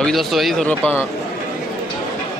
ਲੋ ਵੀ ਦੋਸਤੋ ਜੀ ਤੁਹਾਨੂੰ ਆਪਾਂ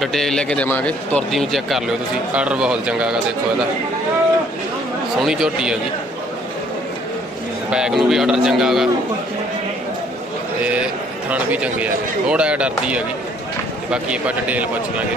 ਡਿਟੇਲ ਲੈ ਕੇ ਦੇਵਾਂਗੇ। ਤੁਰਦੀ ਨੂੰ ਚੈੱਕ ਕਰ ਲਿਓ ਤੁਸੀਂ। ਆਰਡਰ ਬਹੁਤ ਚੰਗਾ ਹੈਗਾ, ਦੇਖੋ ਇਹਦਾ। ਸੋਹਣੀ ਝੋਟੀ ਹੈਗੀ। ਬੈਗ ਨੂੰ ਵੀ ਆਰਡਰ ਚੰਗਾ ਹੈਗਾ। ਤੇ ਥਣ ਵੀ ਚੰਗੇ ਆ ਥੋੜਾ ਜਿਹਾ ਡਰਦੀ ਹੈਗੀ। ਤੇ ਬਾਕੀ ਆਪਾਂ ਡਿਟੇਲ ਪੁੱਛ ਲਾਂਗੇ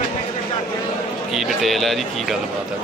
ਕੀ ਡਿਟੇਲ ਹੈ ਜੀ ਕੀ ਗੱਲਬਾਤ ਹੈ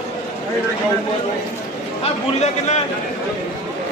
ਆ ਬੁੱਲੇ ਕਿੰਨਾ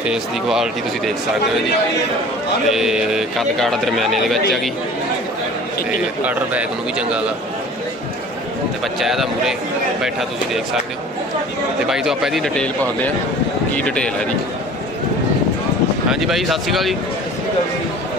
ਫੇਸ ਦੀ ਕੁਆਲਿਟੀ ਤੁਸੀਂ ਦੇਖ ਸਕਦੇ ਹੋ ਜੀ ਤੇ ਕੱਦ ਕਾਠ ਦਰਮਿਆਨੇ ਦੇ ਵਿੱਚ ਹੈਗੀ। ਤੇ ਆਰਡਰ ਬੈਗ ਨੂੰ ਵੀ ਚੰਗਾ ਹੈਗਾ ਤੇ ਬੱਚਾ ਇਹਦਾ ਮੂਰੇ ਬੈਠਾ ਤੁਸੀਂ ਦੇਖ ਸਕਦੇ ਹੋ। ਤੇ ਬਾਈ ਤੋਂ ਆਪਾਂ ਇਹਦੀ ਡਿਟੇਲ ਪਾਉਂਦੇ ਆ ਕੀ ਡਿਟੇਲ ਹੈ ਇਹਦੀ। ਹਾਂਜੀ ਬਾਈ ਸਤਿ ਸ਼੍ਰੀ ਅਕਾਲ ਜੀ।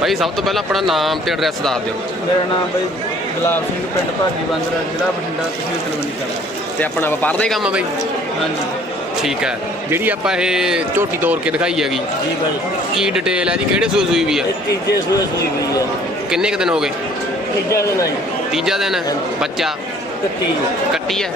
ਬਾਈ ਸਭ ਤੋਂ ਪਹਿਲਾਂ ਆਪਣਾ ਨਾਮ ਤੇ ਐਡਰੈਸ ਦੱਸ ਦਿਓ। ਮੇਰਾ ਨਾਮ ਬਈ ਗੁਲਾਬ ਸਿੰਘ ਪਿੰਡ ਭਾਗੀ ਬੰਦਰਾ ਜ਼ਿਲ੍ਹਾ ਬਠਿੰਡਾ ਤਹਿਸੀਲ ਤਲਵੰਡੀ ਸਾਬੋ ਤੇ ਆਪਣਾ ਵਪਾਰ ਦਾ ਹੀ ਕੰਮ ਆ ਬਾਈ? ਹਾਂਜੀ। ਠੀਕ ਹੈ। ਜਿਹੜੀ ਆਪਾਂ ਇਹ ਝੋਟੀ ਤੋੜ ਕੇ ਦਿਖਾਈ ਹੈਗੀ ਜੀ ਭਾਈ ਕੀ ਡਿਟੇਲ ਹੈ ਜੀ ਕਿਹੜੇ ਸੂਈ ਸੂਈ ਵੀ ਹੈ ਇਹ ਤੀਜੇ ਸੂਏ ਸੂਈ ਹੋਈ ਹੈ ਕਿੰਨੇ ਕੁ ਦਿਨ ਹੋ ਗਏ? ਤੀਜਾ ਦਿਨ ਆਈ ਤੀਜਾ ਦਿਨ ਹੈ ਬੱਚਾ ਕੱਤੀ ਕੱਟੀ ਹੈ?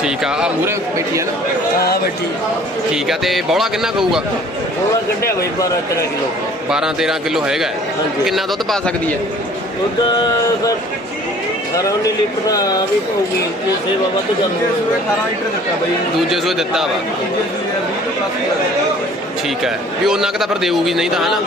ਠੀਕ ਆ ਆ ਮੂਰੇ ਬੈਠੀ ਹੈ ਨਾ? ਆ ਬੱਟੀ ਠੀਕ ਆ ਤੇ ਬੌਲਾ ਕਿੰਨਾ ਕਹੂਗਾ? ਉਹਦਾ ਕੱਢਿਆ ਬਈ 12 13 ਕਿਲੋ। 12 13 ਕਿਲੋ ਹੈਗਾ ਹੈ। ਹਾਂਜੀ। ਕਿੰਨਾ ਦੁੱਧ ਪਾ ਸਕਦੀ ਹੈ? ਦੁੱਧ ਸਰ ਘਰੋਂ ਨਹੀਂ ਲਿਪਣਾ ਵੀ ਪਊਗੀ ਜੇ ਸੇਵਾ ਵੱਧ ਕਰ ਸੂਏ 18 ਲੀਟਰ ਦਿੱਤਾ ਬਈ। ਇਹਨੂੰ। ਦੂਜੇ ਸੂਏ ਦਿੱਤਾ ਵਾ। ਤੀਜੇ ਸੂਏ 20 ਤੋਂ ਪਲੱਸ ਕਰ ਠੀਕ ਹੈ। ਵੀ ਉਹਨਾਂ ਕੁ ਤਾਂ ਫਿਰ ਦੇਊਗੀ ਨਹੀਂ ਤਾਂ ਹਨਾ?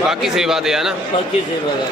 ਬਾਕੀ ਸੇਵਾ ਤੇ ਆ ਨਾ? ਬਾਕੀ ਸੇਵਾ ਦਾ।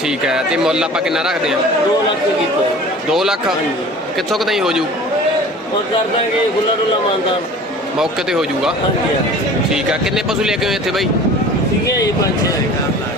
ਠੀਕ ਹੈ ਤੇ ਮੁੱਲ ਆਪਾਂ ਕਿੰਨਾ ਰੱਖਦੇ ਆ 2 ਲੱਖ ਕੀਤਾ 2 ਲੱਖ? ਕਿੱਥੋਂ ਕੁ ਤਾਈਂ ਹੋ ਜੂ ਉਹ ਕਰ ਦਾਂਗੇ ਗੁੱਲਾ ਡੁੱਲਾ ਮੰਨਦਾ ਮੌਕੇ ਤੇ ਹੋ ਜੂਗਾ ਹਾਂਜੀ ਹਾਂਜੀ। ਠੀਕ ਆ ਕਿੰਨੇ ਪਸ਼ੂ ਲੈ ਕੇ ਆਏ ਇੱਥੇ ਬਾਈ? ਠੀਕ ਹੈ ਇਹ ਪੰਜ ਛੇ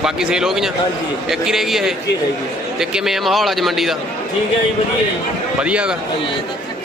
ਬਾਕੀ ਸੇਲ ਹੋ ਗਈਆਂ? ਹਾਂਜੀ। ਇੱਕ ਹੀ ਰਹਿ ਗਈ ਇਹ? ਕੀ ਰਹੇਗੀ ਤੇ ਕਿਵੇਂ ਮਾਹੌਲ ਅੱਜ ਮੰਡੀ ਦਾ? ਠੀਕ ਹੈ ਜੀ ਵਧੀਆ ਜੀ। ਵਧੀਆ ਹੈਗਾ?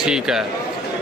ਠੀਕ ਹੈ।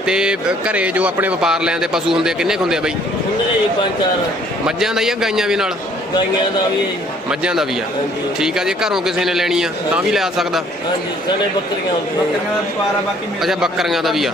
ਤੇ ਅ, ਘਰੇ ਜੋ ਆਪਣੇ ਵਪਾਰ ਲੈਣ ਦੇ ਪਸ਼ੂ ਹੁੰਦੇ ਆ ਕਿੰਨੇ ਕੁ ਹੁੰਦੇ ਆ ਬਾਈ? ਹੁੰਦੇ ਨੇ ਜੀ ਪੰਜ ਚਾਰ। ਮੱਝਾਂ ਦਾ ਜਾਂ ਗਾਈਆਂ ਵੀ ਨਾਲ? ਗਾਈਆਂ ਦਾ ਵੀ ਹੈ ਜੀ। ਮੱਝਾਂ ਦਾ ਵੀ ਆ। ਹਾਂਜੀ ਠੀਕ ਆ ਜੇ ਘਰੋਂ ਕਿਸੇ ਨੇ ਲੈਣੀ ਆ ਤਾਂ ਵੀ ਲੈ ਸਕਦਾ। ਹਾਂਜੀ ਸਾਡੇ ਬੱਕਰੀਆਂ ਹੁੰਦੀਆਂ। ਨੇ। ਬੱਕਰੀਆਂ ਦਾ ਵਪਾਰ ਆ ਬਾਕੀ ਮੇਰੇ ਅੱਛਾ ਬੱਕਰੀਆਂ ਦਾ ਵੀ ਆ।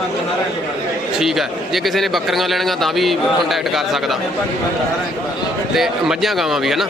ਠੀਕ ਹੈ ਜੇ ਕਿਸੇ ਨੇ ਬੱਕਰੀਆਂ ਲੈਣੀਆਂ ਤਾਂ ਵੀ ਕੰਟੈਕਟ ਕਰ ਸਕਦਾ। ਤੇ ਮੱਝਾਂ ਗਾਵਾਂ ਵੀ ਹੈ ਨਾ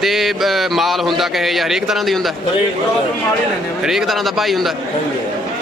ਤੇ ਅ, ਮਾਲ ਹੁੰਦਾ ਕਹੇ ਜਾਂ ਹਰੇਕ ਤਰ੍ਹਾਂ ਦੀ ਹੁੰਦਾ? ਹਰੇਕ ਮਾਲ ਹੀ ਲੈਣੇ ਬਈ। ਹਰੇਕ ਤਰ੍ਹਾਂ ਦਾ ਭਾਈ ਹੁੰਦਾ?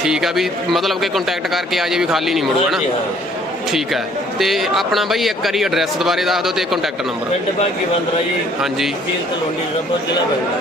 ਠੀਕ ਆ ਵੀ ਮਤਲਬ ਕਿ ਕੰਟੈਕਟ ਕਰਕੇ ਆ ਜੇ ਵੀ ਖਾਲੀ ਨਹੀਂ ਮੁੜੂ ਹੈ। ਨਾ। ਠੀਕ ਹੈ। ਤੇ ਆਪਣਾ ਬਾਈ ਇੱਕ ਵਾਰੀ ਐਡਰੈਸ ਦੁਬਾਰੇ ਦੱਸ ਦਿਓ ਤੇ ਕੰਟੈਕਟ ਨੰਬਰ ਪਿੰਡ ਬਾਗੀ ਬੰਦਰਾ ਜੀ। ਹਾਂਜੀ। ਜੀਲ ਤਲਵੰਡੀ ਰੱਬਰ ਜ਼ਿਲ੍ਹਾ ਪੈਂਦਾ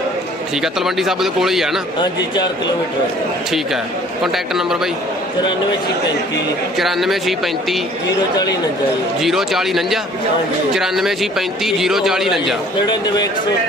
ਠੀਕ ਹੈ ਤਲਵੰਡੀ ਸਾਹਿਬ ਦੇ ਕੋਲ ਹੀ ਆ ਨਾ? ਹਾਂਜੀ 4 ਕਿਲੋਮੀਟਰ ਠੀਕ ਹੈ। ਕੰਟੈਕਟ ਨੰਬਰ ਬਾਈ? 94635 94635 040 ਨੰਜਾ ਜੀ। 04049 ਹਾਂਜੀ। 94635 04049 99100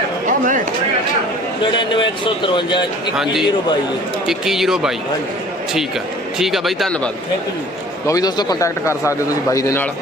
99153 ਹਾਂਜੀ। 2102 2102 ਹਾਂਜੀ। ਠੀਕ ਹੈ। ਠੀਕ ਹੈ ਬਾਈ ਧੰਨਵਾਦ। ਥੈਂਕ ਯੂ ਲੋ ਵੀ ਦੋਸਤੋ ਕੰਟੈਕਟ ਕਰ ਸਕਦੇ ਹੋ ਤੁਸੀਂ ਬਾਈ ਦੇ ਨਾਲ।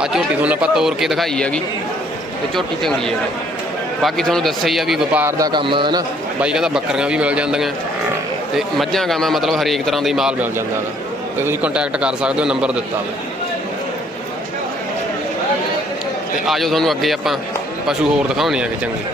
ਆ ਝੋਟੀ ਤੁਹਾਨੂੰ ਆਪਾਂ ਤੋੜ ਕੇ ਦਿਖਾਈ ਹੈਗੀ। ਤੇ ਝੋਟੀ ਚੰਗੀ ਹੈ। ਬਾਕੀ ਤੁਹਾਨੂੰ ਦੱਸਿਆ ਹੀ ਆ ਵੀ ਵਪਾਰ ਦਾ ਕੰਮ ਹੈ ਨਾ ਬਾਈ ਕਹਿੰਦਾ ਬੱਕਰੀਆਂ ਵੀ ਮਿਲ ਜਾਂਦੀਆਂ। ਤੇ ਮੱਝਾਂ ਗਾਵਾਂ ਮਤਲਬ ਹਰੇਕ ਤਰ੍ਹਾਂ ਦਾ ਹੀ ਮਾਲ ਮਿਲ ਜਾਂਦਾ ਹੈਗਾ। ਤੇ ਤੁਸੀਂ ਕੰਟੈਕਟ ਕਰ ਸਕਦੇ ਹੋ, ਨੰਬਰ ਦਿੱਤਾ ਵਾ ਤੇ ਆਜੋ ਤੁਹਾਨੂੰ ਅੱਗੇ ਆਪਾਂ ਪਸ਼ੂ ਹੋਰ ਦਿਖਾਉਣੇ ਆਗੇ ਚੰਗੇ।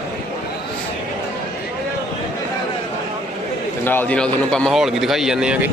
ਤੇ ਨਾਲ ਦੀ ਨਾਲ ਤੁਹਾਨੂੰ ਆਪਾਂ ਮਾਹੌਲ ਵੀ ਦਿਖਾਈ ਜਾਂਦੇ ਆਗੇ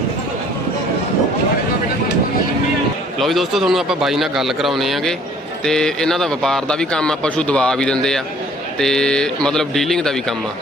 ਲਓ ਵੀ ਦੋਸਤੋ ਤੁਹਾਨੂੰ ਆਪਾਂ ਬਾਈ ਨਾਲ ਗੱਲ ਕਰਾਉਨੇ ਆਗੇ ਤੇ ਇਹਨਾਂ ਦਾ ਵਪਾਰ ਦਾ ਵੀ ਕੰਮ ਆ ਪਸ਼ੂ ਦਵਾ ਵੀ ਦਿੰਦੇ ਆ ਤੇ ਮਤਲਬ ਡੀਲਿੰਗ ਦਾ ਵੀ ਕੰਮ ਆ।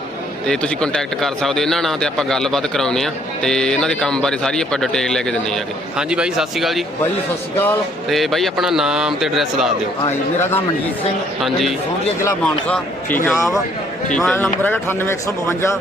ਤੇ ਤੁਸੀਂ ਕੰਟੈਕਟ ਕਰ ਸਕਦੇ ਇਹਨਾਂ ਨਾਲ ਤੇ ਆਪਾਂ ਗੱਲਬਾਤ ਕਰਾਉਨੇ ਆ ਤੇ ਇਹਨਾਂ ਦੇ ਕੰਮ ਬਾਰੇ ਸਾਰੀ ਆਪਾਂ ਡਿਟੇਲ ਲੈ ਕੇ ਦਿੰਨੇ ਆਗੇ। ਹਾਂਜੀ ਬਾਈ ਸਤਿ ਸ਼੍ਰੀ ਅਕਾਲ ਜੀ। ਬਾਈ ਜੀ, ਸਤਿ ਸ਼੍ਰੀ ਅਕਾਲ। ਤੇ ਬਾਈ ਆਪਣਾ ਨਾਮ ਤੇ ਐਡਰੈਸ ਦੱਸ ਦਿਓ। ਹਾਂ ਜੀ ਮੇਰਾ ਨਾਮ ਮਨਜੀਤ ਸਿੰਘ। ਹਾਂਜੀ। ਸੋਂਦੀਆ ਜ਼ਿਲ੍ਹਾ ਮਾਨਸਾ ਪੰਜਾਬ ਜੀ। ਠੀਕ ਹੈ ਜੀ। ਨੰਬਰ ਹੈਗਾ 98152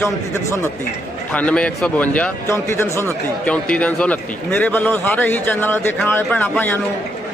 34329 9815 34329 34329 ਮੇਰੇ ਵੱਲੋਂ ਸਾਰੇ ਹੀ ਚੈਨਲ ਦੇਖਣ ਵਾਲੇ ਭੈਣਾਂ ਭਾਈਆਂ ਨੂੰ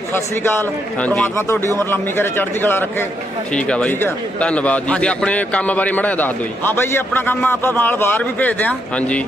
ਸਤਿ ਸ਼੍ਰੀ ਅਕਾਲ। ਪ੍ਰਮਾਤਮਾ ਤੁਹਾਡੀ ਉਮਰ ਲੰਮੀ ਕਰੇ ਚੜ੍ਹਦੀ ਕਲਾ ਰੱਖੇ। ਠੀਕ ਆ ਬਾਈ। ਠੀਕ। ਧੰਨਵਾਦ ਜੀ। ਤੇ ਹਾਂਜੀ। ਆਪਣੇ ਕੰਮ ਬਾਰੇ ਮੜਾ ਦੱਸ ਦਿਓ ਜੀ। ਹਾਂ ਬਾਈ ਜੀ ਆਪਣਾ ਕੰਮ ਆ, ਆਪਾਂ ਮਾਲ ਬਾਹਰ ਵੀ ਭੇਜਦੇ ਆ ਹਾਂਜੀ।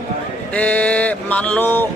ਤੇ ਮੰਨ ਲਓ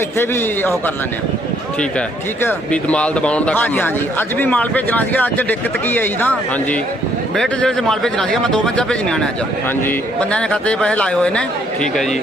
ਇੱਥੇ ਵੀ ਉਹ ਕਰ ਲੈਂਦੇ ਆ ਠੀਕ ਹੈ। ਠੀਕ ਹੈ ਵੀ ਮਾਲ ਦਬਾਉਣ ਦਾ ਕੰਮ ਹਾਂਜੀ ਹਾਂਜੀ। ਅੱਜ ਵੀ ਮਾਲ ਭੇਜਣਾ ਸੀਗਾ। ਅੱਜ ਦਿੱਕਤ ਕੀ ਆਈ ਨਾ। ਹਾਂਜੀ। ਬੇਟ ਜਿਹੜੇ 'ਚ ਮਾਲ ਭੇਜਣਾ ਸੀਗਾ ਮੈਂ ਦੋ ਮੱਝਾਂ ਭੇਜਣੀਆਂ ਨੇ ਅੱਜ। ਹਾਂਜੀ। ਬੰਦਿਆਂ ਨੇ ਖਾਤੇ 'ਚ ਪੈਸੇ ਲਾਏ ਹੋਏ ਨੇ। ਠੀਕ ਹੈ ਜੀ।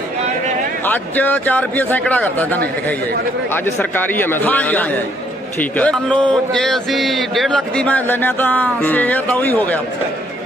ਅੱਜ 4 ਰੁਪਏ ਸੈਂਕੜਾ ਕਰਤਾ ਇਹਨਾਂ ਨੇ ਦਿਖਾਈ ਜਾਏ ਅੱਜ ਸਰਕਾਰੀ ਆ ਮੈਂ ਹਾਂਜੀ, ਸੁਣਿਆ ਨਾ। ਹਾਂਜੀ। ਠੀਕ ਹੈ। ਮੰਨ ਲਓ ਜੇ ਅਸੀਂ 1.5 ਲੱਖ ਦੀ ਮੈਂ ਆ ਤਾਂ 6000 ਤਾਂ ਉਹੀ ਹੋ ਗਿਆ।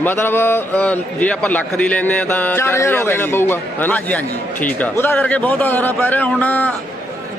ਮਤਲਬ ਅ, ਜੇ ਆਪਾਂ ਲੱਖ ਦੀ ਲੈਨੇ ਆ ਤਾਂ 4000 ਹੋ ਗਿਆ ਦੇਣਾ ਜੀ। ਪਊਗਾ ਹੈਨਾ ਹਾਂਜੀ ਹਾਂਜੀ। ਠੀਕ ਆ। ਉਹਦਾ ਕਰਕੇ ਬਹੁਤ ਅਸਰ ਪੈ ਰਿਹਾ। ਹੁਣ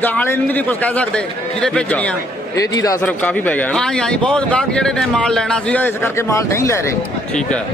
ਗਾਂ ਵਾਲੇ ਨੂੰ ਵੀ ਨਹੀਂ ਕੁਝ ਕਹਿ ਸਕਦੇ ਜਿਹਦੇ ਠੀਕ ਆ। ਭੇਜਣੀਆਂ ਇਹ ਚੀਜ਼ ਦਾ ਅਸਰ ਕਾਫੀ ਪੈ ਗਿਆ ਹੈ ਹਾਂਜੀ ਹਾਂਜੀ ਬਹੁਤ ਗਾਹਕ ਜਿਹੜੇ ਨੇ ਮਾਲ ਲੈਣਾ ਸੀਗਾ ਇਸ ਕਰਕੇ ਮਾਲ ਨਹੀਂ ਲੈ ਰਹੇ। ਠੀਕ ਹੈ।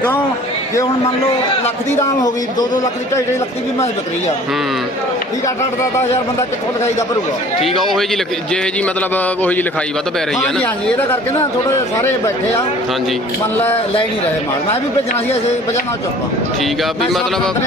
ਕਿਉਂ? ਜੇ ਹੁਣ ਮੰਨ ਲਓ ਲੱਖ ਦੀ ਦਾਮ ਹੋ ਗਈ 2-2 ਲੱਖ ਦੀ 2.5 ਲੱਖ ਦੀ ਵੀ ਮੈਂ ਵਿਕ ਰਹੀ ਆ। ਹੂੰ। ਠੀਕ ਆ 8-8 ਹਜ਼ਾਰ ਬੰਦਾ ਕਿੱਥੋਂ ਲਿਖਾਈ ਦਾ ਭਰੂਗਾ। ਠੀਕ ਆ ਉਹੀ ਜੀ ਜਿਹੇ ਜੀ ਮਤਲਬ ਉਹੀ ਜੀ ਲਿਖਾਈ ਵੱਧ ਪੈ ਰਹੀ ਹੈ ਹਾਂਜੀ ਨਾ। ਹਾਂਜੀ ਇਹਦਾ ਕਰਕੇ ਨਾ ਥੋੜੇ ਸਾਰੇ ਬੈਠੇ ਆ। ਹਾਂਜੀ। ਮੰਨ ਲੈ ਲੈ ਨਹੀਂ ਰਹੇ ਮਾਲ। ਮੈਂ ਵੀ ਭੇਜਣਾ ਸੀ ਅਸੀਂ ਵਜ੍ਹਾ ਨਾਲ ਚੁੱਪਾ ਠੀਕ ਆ ਵੀ ਮਤਲਬ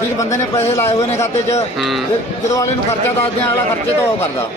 ਠੀਕ ਬੰਦੇ ਨੇ ਪੈਸੇ ਲਾਏ ਹੋਏ ਨੇ ਖਾਤੇ 'ਚ। ਹੂੰ। ਤੇ ਜਦੋਂ ਵਾਲੇ ਨੂੰ ਖਰਚਾ ਦੱਸਦੇ ਆ ਅਗਲਾ ਖਰਚੇ ਤੋਂ ਉਹ ਕਰਦਾ।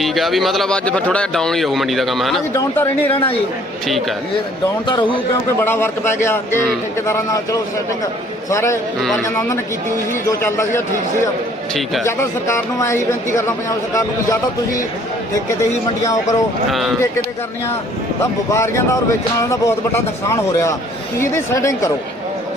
ਠੀਕ ਆ ਵੀ ਮਤਲਬ ਅੱਜ ਫਿਰ ਥੋੜਾ ਜਿਹਾ ਡਾਊਨ ਹੀ ਰਹੂ ਮੰਡੀ ਦਾ ਕੰਮ ਹੈ ਨਾ? ਡਾਊਨ ਤਾਂ ਰਹਿਣੀ ਰਹਿਣਾ ਜੀ। ਠੀਕ ਹੈ ਡਾਊਨ ਤਾਂ ਰਹੂ ਕਿਉਂਕਿ ਬੜਾ ਵਰਕ ਪੈ ਗਿਆ ਕਿ ਠੇਕੇਦਾਰਾਂ ਨਾਲ ਚਲੋ ਸੈਟਿੰਗ ਸਾਰੇ ਵਪਾਰੀਆਂ ਨਾਲ ਉਹਨਾਂ ਨੇ ਕੀਤੀ ਹੋਈ ਸੀ ਜੋ ਚੱਲਦਾ ਸੀ ਠੀਕ ਸੀ ਠੀਕ ਹੈ ਜ਼ਿਆਦਾ ਸਰਕਾਰ ਨੂੰ ਮੈਂ ਇਹੀ ਬੇਨਤੀ ਕਰਦਾ ਪੰਜਾਬ ਸਰਕਾਰ ਨੂੰ ਜ਼ਿਆਦਾ ਤੁਸੀਂ ਠੇਕੇ ਤੇ ਹੀ ਮੰਡੀਆਂ ਉਹ ਕਰੋ ਠੇਕੇ ਤੇ ਕਰਨੀਆਂ ਤਾਂ ਵਪਾਰੀਆਂ ਦਾ ਔਰ ਵੇਚਣ ਵਾਲਿਆਂ ਦਾ ਬਹੁਤ ਵੱਡਾ ਨੁਕਸਾਨ ਹੋ ਰਿਹਾ। ਤੁਸੀਂ ਇਹਦੀ ਸੈਟਿੰਗ ਕਰੋ।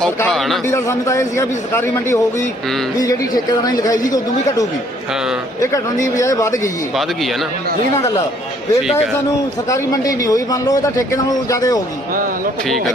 ਔਖਾ ਸਰਕਾਰੀ ਹੈ। ਮੰਡੀ ਦਾ ਸਾਨੂੰ ਤਾਂ ਇਹ ਸੀਗਾ ਵੀ ਸਰਕਾਰੀ ਮੰਡੀ ਹੋ ਗਈ ਹੂੰ। ਵੀ ਜਿਹੜੀ ਠੇਕੇਦਾਰਾਂ ਨੇ ਲਿਖਾਈ ਸੀ ਉਦੋਂ ਵੀ ਘਟੂਗੀ। ਹਾਂ। ਇਹ ਘਟਣ ਦੀ ਬਜਾਏ ਵੱਧ ਗਈ ਜੀ। ਵੱਧ ਗਈ ਹੈ ਨਾ। ਠੀਕ ਨਾ ਗੱਲ। ਫਿਰ ਠੀਕ ਤਾਂ ਇਹ ਹੈ। ਸਾਨੂੰ ਸਰਕਾਰੀ ਮੰਡੀ ਨਹੀਂ ਹੋਈ ਮੰਨ ਲਓ ਇਹ ਤਾਂ ਠੇਕੇ ਨਾਲੋਂ ਜ਼ਿਆਦਾ ਹੋ ਗਈ। ਹਾਂ ਲੁੱਟ ਠੀਕ ਹੈ।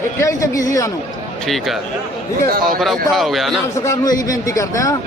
ਠੇਕੇ ਵਾਲੀ ਚੰਗੀ ਸੀ ਸਾਨੂੰ। ਠੀਕ ਹੈ। ਠੀਕ ਹੈ। ਔਖਾ ਹੋ ਗਿਆ ਨਾ। ਪੰਜਾਬ ਸਰਕਾਰ ਨੂੰ ਇਹੀ ਬੇਨਤੀ ਕਰਦੇ ਆ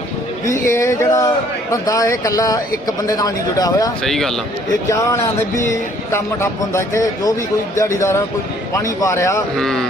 ਵੀ ਇਹ ਜਿਹੜਾ ਧੰਦਾ ਇਹ ਇਕੱਲਾ ਇੱਕ ਬੰਦੇ ਨਾਲ ਨਹੀਂ ਜੁੜਿਆ ਹੋਇਆ ਸਹੀ ਗੱਲ ਆ ਇਹ ਚਾਹ ਵਾਲਿਆਂ ਦੇ ਵੀ ਕੰਮ ਠੱਪ ਹੁੰਦਾ ਇੱਥੇ ਜੋ ਵੀ ਕੋਈ ਦਿਹਾੜੀਦਾਰ ਆ, ਕੋਈ ਪਾਣੀ ਪਾ ਰਿਹਾ।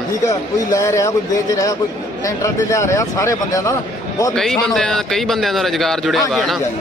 ਠੀਕ ਹੈ ਕੋਈ ਲੈ ਰਿਹਾ ਕੋਈ ਵੇਚ ਰਿਹਾ ਕੋਈ ਟੈਂਟਰ ਤੇ ਲਿਆ ਰਿਹਾ ਸਾਰੇ ਬੰਦਿਆਂ ਦਾ ਬਹੁਤ ਕਈ ਬੰਦਿਆਂ। ਕਈ ਬੰਦਿਆਂ ਦਾ ਰੁਜ਼ਗਾਰ ਜੁੜਿਆ ਹਾਂਜੀ, ਨਾ।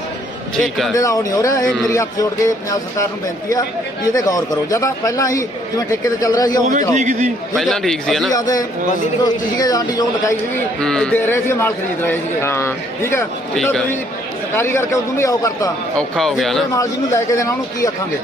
ਠੀਕ ਹੈ। ਬੰਦੇ ਦਾ ਉਹ ਨਹੀਂ ਹੋ ਰਿਹਾ। ਇਹ ਮੇਰੀ ਹੱਥ ਜੋੜ ਕੇ ਪੰਜਾਬ ਸਰਕਾਰ ਨੂੰ ਬੇਨਤੀ ਆ ਵੀ ਇਹਦੇ ਗੌਰ ਕਰੋ। ਜਦਾਂ ਪਹਿਲਾਂ ਹੀ ਜਿਵੇਂ ਠੇਕੇ ਤੇ ਚੱਲ ਰਿਹਾ ਸੀ ਉਵੇਂ ਠੀਕ ਸੀ। ਪਹਿਲਾਂ ਠੀਕ ਸੀ, ਹਨਾ? ਬੰਦੀ ਨਹੀਂ ਸੀਗੇ ਜਾਂਡੀ ਜੋ ਲਿਖਾਈ ਸੀਗੀ ਹੂੰ। ਇਹ ਦੇ ਰਹੇ ਸੀ ਮਾਲ ਖਰੀਦ ਰਹੇ ਸੀਗੇ। ਹਾਂ। ਠੀਕ ਹੈ? ਠੀਕ ਹੈ। ਤੁਸੀਂ ਸਰਕਾਰੀ ਕਰਕੇ ਉਦੋਂ ਵੀ ਆਓ ਕਰਤਾ। ਔਖਾ ਹੋ ਗਿਆ ਨਾ। ਮਾਲ ਜੀ ਨੂੰ ਲੈ ਕੇ ਦੇਣਾ ਉਹਨੂੰ ਕੀ ਆਖਾਂਗੇ?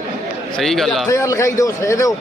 ਸਹੀ ਗੱਲ ਆ। 8000 ਲਿਖਾਈ ਦਿਓ ਸੇ ਦਿਓ।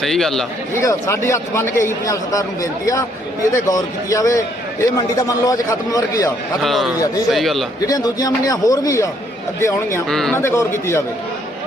ਸਹੀ ਗੱਲ ਆ। ਠੀਕ ਹੈ? ਸਾਡੀ ਹੱਥ ਬੰਨ ਕੇ ਹੀ ਪੰਜਾਬ ਸਰਕਾਰ ਨੂੰ ਬੇਨਤੀ ਆ ਵੀ ਇਹਦੇ ਗੌਰ ਕੀਤੀ ਜਾਵੇ। ਇਹ ਮੰਡੀ ਤਾਂ ਮੰਨ ਲਓ ਅੱਜ ਖਤਮ ਵਰਗੀ ਆ ਖਤਮ ਹੋ ਗਈ ਆ ਠੀਕ ਹੈ ਸਹੀ ਗੱਲ ਆ। ਜਿਹੜੀਆਂ ਦੂਜੀਆਂ ਮੰਡੀਆਂ ਹੋਰ ਵੀ ਆ ਅੱਗੇ ਆਉਣਗੀਆਂ ਉਹਨਾਂ ਤੇ ਗੌਰ ਕੀਤੀ ਜਾਵੇ।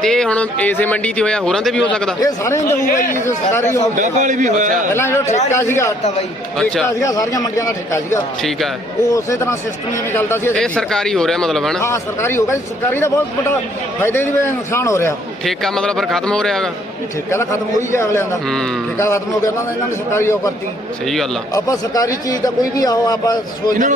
ਤੇ ਹੁਣ ਇਸੇ ਮੰਡੀ 'ਚ ਹੋਇਆ ਹੋਰਾਂ ਤੇ ਵੀ ਹੋ ਸਕਦਾ? ਇਹ ਸਾਰੇ ਹੀ ਹੋਊਗਾ ਜੀ ਹੋਊਗਾ। ਵਾਲੀ ਵੀ ਹੋਇਆ। ਪਹਿਲਾਂ ਜਿਹੜਾ ਠੇਕਾ ਸੀਗਾ ਠੇਕਾ ਸੀਗਾ ਸਾਰੀਆਂ ਮੰਡੀਆਂ ਦਾ ਠੇਕਾ ਸੀਗਾ। ਠੀਕ ਹੈ ਉਹ ਉਸੇ ਤਰ੍ਹਾਂ ਸਿਸਟਮ ਜਿਵੇਂ ਚੱਲਦਾ ਸੀ ਇਹ ਸਰਕਾਰੀ ਹੋ ਰਿਹਾ ਮਤਲਬ ਹੈ ਨਾ ਹਾਂ ਸਰਕਾਰੀ ਹੋਗਾ ਜੀ। ਸਰਕਾਰੀ ਦਾ ਬਹੁਤ ਵੱਡਾ ਫਾਇਦੇ ਦੀ ਵਜ੍ਹਾ ਨਾਲ ਨੁਕਸਾਨ ਹੋ ਰਿਹਾ। ਠੇਕਾ ਮਤਲਬ ਫਿਰ ਖਤਮ ਹੋ ਰਿਹਾ ਹੈਗਾ? ਠੇਕਾ ਤਾਂ ਖਤਮ ਹੋ ਹੀ ਗਿਆ ਅਗਲਿਆਂ ਦਾ। ਹੂੰ। ਠੇਕਾ ਖਤਮ ਹੋ ਗਿਆ ਇਹਨਾਂ ਨੇ ਇਹਨਾਂ ਨੇ ਸਰਕਾਰੀ ਉਹ ਕਰਤੀ। ਸਹੀ ਗੱਲ ਆ। ਆਪਾਂ ਸਰਕਾਰੀ ਚੀਜ਼ ਦਾ ਕੋਈ ਵੀ ਆਓ ਆਪਾਂ ਸੋਚਦੇ ਹਾਂ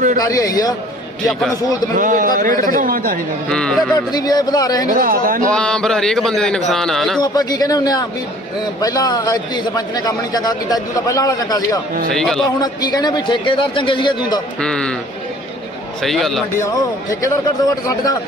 ਸਰਕਾਰੀ ਆਈ ਆ। ਕਿ ਆਪਾਂ ਨੂੰ ਸਹੂਲਤ ਮਿਲੂ ਰੇਟ ਰੇਟ ਘੱਟ ਘਟਾਉਣਾ ਚਾਹੀਦਾ ਹੂੰ। ਇਹਦਾ ਘੱਟ ਦੀ ਵੀ ਇਹ ਵਧਾ ਰਹੇ ਨੇ ਉਹ ਆਮ ਫਿਰ ਹਰੇਕ ਬੰਦੇ ਦਾ ਹੀ ਨੁਕਸਾਨ ਆ ਨਾ ਤੂੰ ਆਪਾਂ ਕੀ ਕਹਿੰਦੇ ਹੁੰਦੇ ਆ ਵੀ ਪਹਿਲਾਂ ਐਤਕੀ ਸਰਪੰਚ ਨੇ ਕੰਮ ਨਹੀਂ ਚੰਗਾ ਕੀਤਾ ਇਦੋਂ ਤਾਂ ਪਹਿਲਾਂ ਵਾਲਾ ਚੰਗਾ ਸੀਗਾ। ਸਹੀ ਗੱਲ। ਆਪਾਂ ਹੁਣ ਕੀ ਕਹਿੰਦੇ ਵੀ ਠੇਕੇਦਾਰ ਚੰਗੇ ਸੀਗੇ ਤੂੰ ਦਾ। ਹੂੰ। ਸਹੀ ਗੱਲ ਆ। ਠੇਕੇਦਾਰ ਘੱਟ ਤੋਂ ਘੱਟ ਸਾਡੇ ਦਾ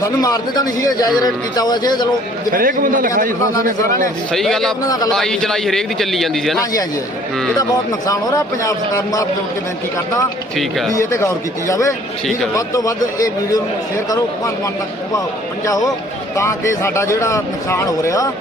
ਸਾਨੂੰ ਮਾਰਦੇ ਤਾਂ ਨਹੀਂ ਸੀਗੇ ਜਾਇਜ਼ ਰੇਟ ਕੀਤਾ ਹੋਇਆ ਸੀ ਚਲੋ ਹਰੇਕ ਬੰਦਾ ਲਿਖਾਈ ਸਾਰਿਆਂ ਨੇ ਸਹੀ ਗੱਲ ਉਹਨਾਂ ਨਾਲ ਗੱਲ ਆ ਆਈ। ਚਲਾਈ ਹਰੇਕ ਦੀ ਚੱਲੀ ਜਾਂਦੀ ਸੀ ਹੈ ਨਾ ਹਾਂਜੀ ਹਾਂਜੀ ਇਹਦਾ ਬਹੁਤ ਨੁਕਸਾਨ ਹੋ ਰਿਹਾ ਪੰਜਾਬ ਸਰਕਾਰ ਨੂੰ ਹੱਥ ਜੋੜ ਕੇ ਬੇਨਤੀ ਕਰਦਾ ਠੀਕ ਹੈ। ਵੀ ਇਹ ਤੇ ਗੌਰ ਕੀਤੀ ਜਾਵੇ ਠੀਕ ਹੈ। ਵੱਧ ਤੋਂ ਵੱਧ ਇਹ ਵੀਡੀਓ ਨੂੰ ਸ਼ੇਅਰ ਕਰੋ ਭਗਵੰਤ ਮਾਨ ਤੱਕ ਭਾਵ ਪਹੁੰਚਾਓ ਤਾਂ ਕਿ ਸਾਡਾ ਜਿਹੜਾ ਨੁਕਸਾਨ ਹੋ ਰਿਹਾ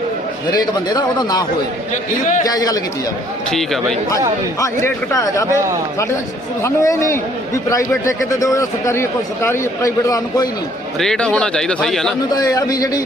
ਹਰੇਕ ਬੰਦੇ ਦਾ ਉਹਦਾ ਨਾ ਹੋਏ ਇਹ ਜਾਇਜ਼ ਗੱਲ ਕੀਤੀ ਜਾਵੇ। ਠੀਕ ਆ ਬਾਈ। ਹਾਂਜੀ ਹਾਂਜੀ ਰੇਟ ਘਟਾਇਆ ਜਾਵੇ। ਸਾਡੇ ਸਾਨੂੰ ਇਹ ਨਹੀਂ ਵੀ ਪ੍ਰਾਈਵੇਟ ਠੇਕੇ ਤੇ ਦਿਓ ਜਾਂ ਸਰਕਾਰੀ ਕੋਈ ਸਰਕਾਰੀ ਪ੍ਰਾਈਵੇਟ ਦਾ ਸਾਨੂੰ ਕੋਈ ਨਹੀਂ। ਰੇਟ ਹੋਣਾ ਚਾਹੀਦਾ ਸਹੀ ਹੈ ਨਾ। ਸਾਨੂੰ ਤਾਂ ਇਹ ਆ ਵੀ ਜਿਹੜੀ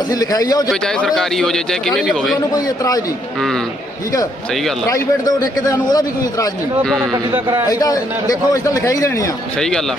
ਅਸੀਂ ਲਿਖਾਈ ਆ ਉਹ ਚਾਹੇ ਸਰਕਾਰੀ ਹੋ ਜਾਏ, ਚਾਹੇ ਕਿਵੇਂ ਵੀ ਹੋਵੇ। ਸਾਨੂੰ ਕੋਈ ਇਤਰਾਜ਼ ਨਹੀਂ। ਹੂੰ। ਠੀਕ ਹੈ ਸਹੀ ਗੱਲ ਆ। ਪ੍ਰਾਈਵੇਟ ਦੇ ਠੇਕੇ ਤੇ ਸਾਨੂੰ ਉਹਦਾ ਵੀ ਕੋਈ ਇਤਰਾਜ਼ ਨਹੀਂ। ਅਸੀਂ ਤਾਂ ਦੇਖੋ ਅਸੀਂ ਤਾਂ ਲਿਖਾਈ ਦੇਣੀ ਆ। ਸਹੀ ਗੱਲ ਆ।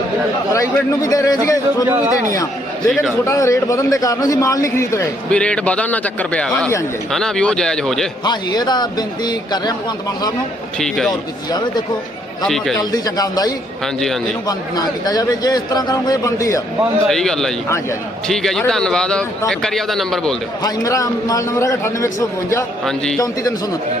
ਪ੍ਰਾਈਵੇਟ ਨੂੰ ਵੀ ਦੇ ਰਹੇ ਸੀਗੇ ਤੁਹਾਨੂੰ ਵੀ ਦੇਣੀ ਆ। ਲੇਕਿਨ ਆ। ਛੋਟਾ ਰੇਟ ਵਧਣ ਦੇ ਕਾਰਨ ਅਸੀਂ ਮਾਲ ਨਹੀਂ ਖਰੀਦ ਰਹੇ। ਵੀ ਰੇਟ ਵਧਣ ਨਾ ਚੱਕਰ ਪਿਆ ਹਾਂਜੀ, ਹੈਗਾ ਹਾਂਜੀ। ਹਨਾ ਵੀ ਉਹ ਜਾਇਜ਼ ਹੋ ਜੇ। ਹਾਂਜੀ ਇਹ ਤਾਂ ਬੇਨਤੀ ਕਰ ਰਹੇ ਹਾਂ ਭਗਵੰਤ ਮਾਨ ਸਾਹਿਬ ਨੂੰ। ਠੀਕ ਹੈ ਗੌਰ ਜੀ। ਕੀਤੀ ਜਾਵੇ ਦੇਖੋ। ਕੰਮ ਠੀਕ ਹੈ ਜੀ। ਚੱਲਦੀ ਚੰਗਾ ਹੁੰਦਾ ਜੀ। ਹਾਂਜੀ ਹਾਂਜੀ। ਇਹਨੂੰ ਬੰਦ ਨਾ ਕੀਤਾ ਜਾਵੇ ਜੇ ਇਸ ਤਰ੍ਹਾਂ ਕਰੋਗੇ ਇਹ ਬੰਦੀ ਆ। ਸਹੀ ਗੱਲ ਆ ਜੀ। ਹਾਂਜੀ ਹਾਂਜੀ। ਠੀਕ ਹੈ ਜੀ ਧੰਨਵਾਦ। ਇੱਕ ਵਾਰੀ ਆਪਦਾ ਨੰਬਰ ਬੋਲ ਦਿਓ। ਹਾਂਜੀ ਮੇਰਾ ਮਾਲ ਨੰਬਰ ਹੈਗਾ 98152 ਹਾਂਜੀ। 34329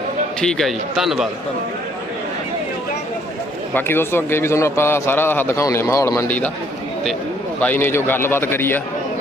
ਠੀਕ ਹੈ ਜੀ ਧੰਨਵਾਦ। ਬਾਕੀ ਦੋਸਤੋ ਅੱਗੇ ਵੀ ਤੁਹਾਨੂੰ ਆਪਾਂ ਸਾਰਾ ਆਹ ਦਿਖਾਉਂਦੇ ਹਾਂ ਮਾਹੌਲ ਮੰਡੀ ਦਾ। ਤੇ ਬਾਈ ਨੇ ਜੋ ਗੱਲਬਾਤ ਕਰੀ ਆ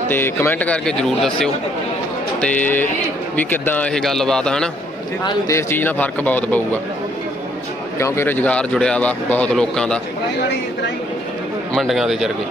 ਤੇ ਕਮੈਂਟ ਕਰਕੇ ਜਰੂਰ ਦੱਸਿਓ। ਤੇ ਵੀ ਕਿੱਦਾਂ ਇਹ ਗੱਲਬਾਤ ਹਨਾ? ਤੇ ਇਸ ਚੀਜ਼ ਨਾਲ ਫ਼ਰਕ ਬਹੁਤ ਪਊਗਾ। ਕਿਉਂਕਿ ਰੁਜ਼ਗਾਰ ਜੁੜਿਆ ਵਾ ਬਹੁਤ ਲੋਕਾਂ ਦਾ। ਮੰਡੀਆਂ ਦੇ ਜਰਗੇ।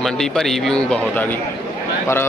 ਮੰਡੀ ਭਰੀ ਵੀ ਬਹੁਤ ਆ ਗਈ। ਪਰ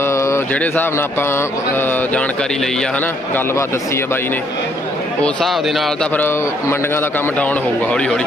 ਜਿਹੜੇ ਹਿਸਾਬ ਨਾਲ ਆਪਾਂ ਜਾਣਕਾਰੀ ਲਈ ਆ, ਹਨਾ, ਗੱਲਬਾਤ ਦੱਸੀ ਆ ਬਾਈ ਨੇ ਉਸ ਹਿਸਾਬ ਦੇ ਨਾਲ ਤਾਂ ਫਿਰ ਮੰਡੀਆਂ ਦਾ ਕੰਮ ਡਾਊਨ ਹੋਊਗਾ ਹੌਲੀ ਹੌਲੀ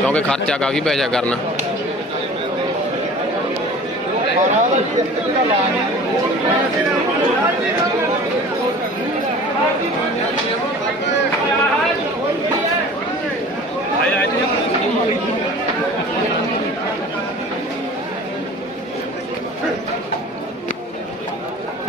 ਕਿਉਂਕਿ ਖਰਚਾ ਕਾਫੀ ਪੈ ਜਾ ਕਰਨਾ।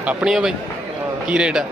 ਆਪਣੀ ਆ ਬਾਈ? ਕੀ ਰੇਟ ਆ?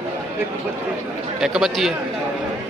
ਇੱਕ ਬੱਚੀ ਹੈ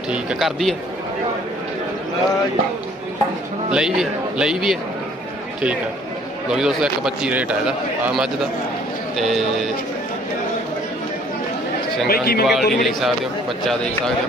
ਠੀਕ ਹੈ ਕਰਦੀ ਹੈ ਲਈ ਵੀ ਹੈ ਲਈ ਵੀ ਹੈ ਠੀਕ ਹੈ ਲੋ ਵੀ ਦੋਸਤੋ 125 ਰੇਟ ਹੈ ਇਹਦਾ ਆ ਮੱਝ ਦਾ। ਤੇ ਦੀ ਕੁਆਲਿਟੀ ਦੇਖ ਸਕਦੇ ਹੋ ਬੱਚਾ ਦੇਖ ਸਕਦੇ ਹੋ।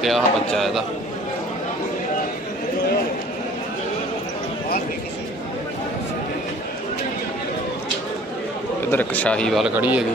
ਤੇ ਆਹ ਬੱਚਾ ਇਹਦਾ ਇੱਧਰ ਇੱਕ ਸ਼ਾਹੀਵਾਲ ਖੜੀ ਹੈਗੀ।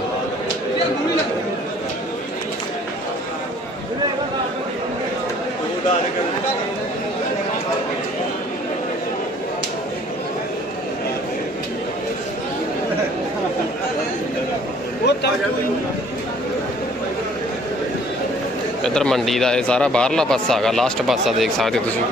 ਇੱਧਰ ਮੰਡੀ ਦਾ ਇਹ ਸਾਰਾ ਬਾਹਰਲਾ ਪਾਸਾ ਹੈਗਾ ਲਾਸਟ ਪਾਸਾ ਦੇਖ ਸਕਦੇ ਹੋ ਤੁਸੀਂ।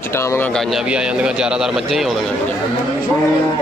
ਵਿੱਚ ਟਾਵਾਂ ਗਾਈਆਂ ਵੀ ਆ ਜਾਂਦੀਆਂ ਜ਼ਿਆਦਾਤਰ ਮੱਝਾਂ ਹੀ ਆਉਂਦੀਆਂ ਗੀਆਂ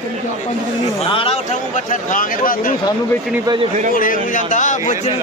ਨਾੜਾ ਉਠਾਉਂ ਬੱਠਾ ਖਾਂਗੇ ਤਾਂ ਸਾਨੂੰ ਵੇਚਣੀ ਪੈ ਜੇ ਫਿਰ ਘੋੜੇ ਨੂੰ ਜਾਂਦਾ ਪੁੱਛਣ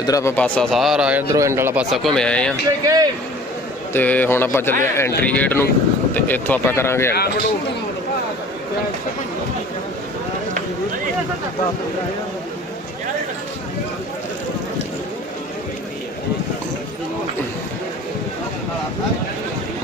ਇਧਰ ਆਪਾਂ ਪਾਸਾ ਸਾਰਾ ਇਧਰੋਂ ਐਂਡ ਵਾਲਾ ਪਾਸਾ ਘੁੰਮ ਆਏ ਆ। ਤੇ ਹੁਣ ਆਪਾਂ ਚੱਲੇ ਐਂਟਰੀ ਗੇਟ ਨੂੰ ਤੇ ਇੱਥੋਂ ਆਪਾਂ ਕਰਾਂਗੇ ਐਂਡ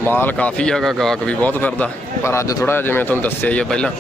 ਮਾਲ ਕਾਫੀ ਹੈਗਾ, ਗਾਹਕ ਵੀ ਬਹੁਤ ਫਿਰਦਾ। ਪਰ ਅੱਜ ਥੋੜਾ ਜਿਵੇਂ ਤੁਹਾਨੂੰ ਦੱਸਿਆ ਹੀ ਆ ਪਹਿਲਾਂ,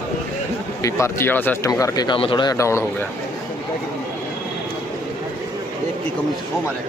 ਵੀ ਪਰਚੀ ਵਾਲਾ ਸਿਸਟਮ ਕਰਕੇ ਕੰਮ ਥੋੜਾ ਜਿਹਾ ਡਾਊਨ ਹੋ ਗਿਆ। ਇੱਕ ਦੀ ਕਮੀ ਸੋ ਮਾਰੇ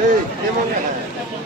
ਏ ਇਹ ਮੋਨੇ ਹੈ